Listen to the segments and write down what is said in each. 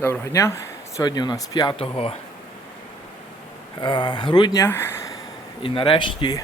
Доброго дня. Сьогодні у нас 5 е, грудня і нарешті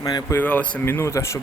в мене з'явилася минута, щоб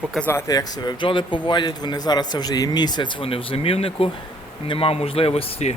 показати, як себе бджоли поводять. Вони зараз це вже є місяць, вони в зимівнику. Нема можливості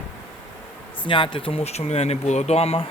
зняти, тому що мене не було вдома.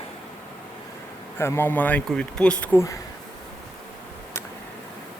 Е, Мав маленьку відпустку.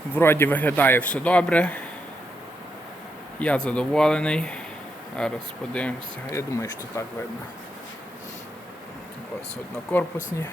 Вроді виглядає все добре. Я задоволений. Зараз подивимося. Я думаю, що так видно. Ось однокорпусні.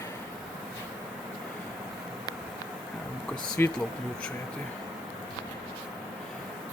Якось світло включуєте.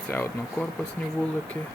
Це однокорпусні вулики.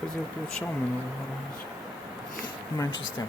Козів включав минулого разу. Менше з тим.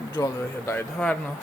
Бджоли виглядають гарно.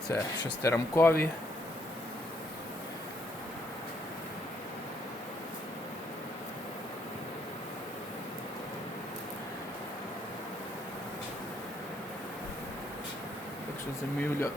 Це шестирамкові. Що зимівля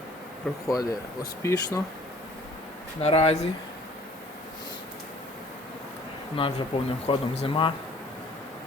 проходить успішно наразі. У нас вже повним ходом зима.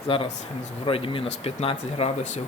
Зараз вроді мінус 15 градусів.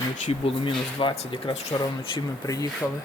Вночі було мінус 20, якраз вчора вночі ми приїхали.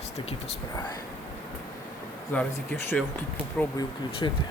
Ось такі то справи. Зараз якщо я вк- попробую включити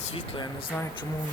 світло, я не знаю чому воно.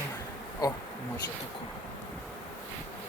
О, може тако.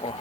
О.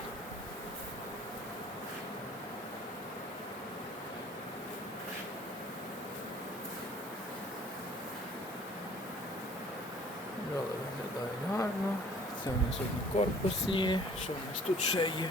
Бджоли виглядають гарно. Це у нас однокорпусні. Що у нас тут ще є?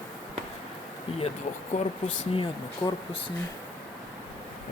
Є двохкорпусні, однокорпусні,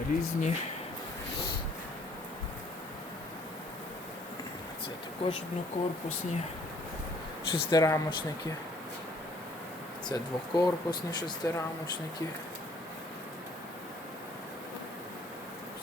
різні. Це також однокорпусні шестирамочники. Це двохкорпусні шестирамочники.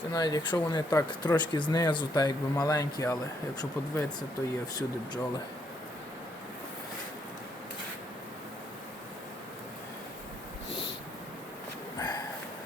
Це навіть якщо вони так трошки знизу, так якби маленькі, але якщо подивитися, то є всюди бджоли.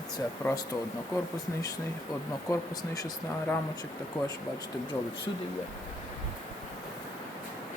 Це просто однокорпусний, однокорпусний шестирамочок також, бачите, бджоли всюди є.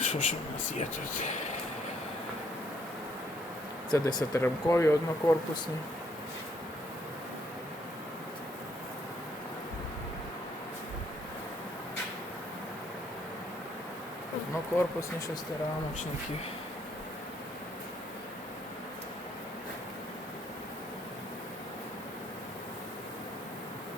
Що ж у нас є тут? Це десятирамкові однокорпусні. Однокорпусні шестирамочники.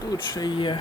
Тут ще є.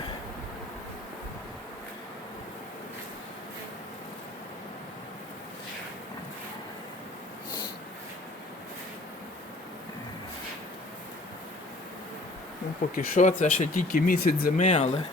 Ну, поки що, це ще тільки місяць зими, але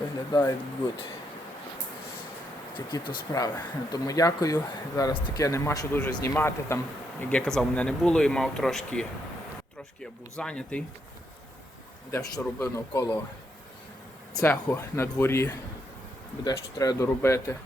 виглядає good. Такі то справи. Тому дякую. Зараз таке нема що дуже знімати. Там, як я казав, мене не було і мав трошки, трошки я був зайнятий. Дещо робив навколо цеху на дворі. Дещо треба доробити.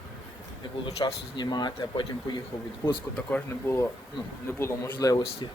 Не було часу знімати, а потім поїхав у відпустку, також не було, ну, не було можливості.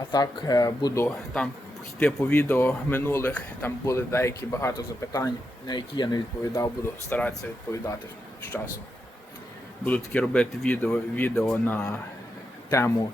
А так е, буду там йти по відео минулих, там були деякі багато запитань, на які я не відповідав, буду старатися відповідати з часом. Буду таки робити відео, відео на тему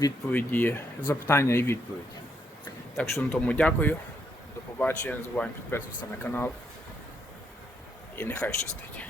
відповіді, запитання і відповіді. Так що на тому дякую. До побачення, не забуваємо підписуватися на канал. І нехай щастить.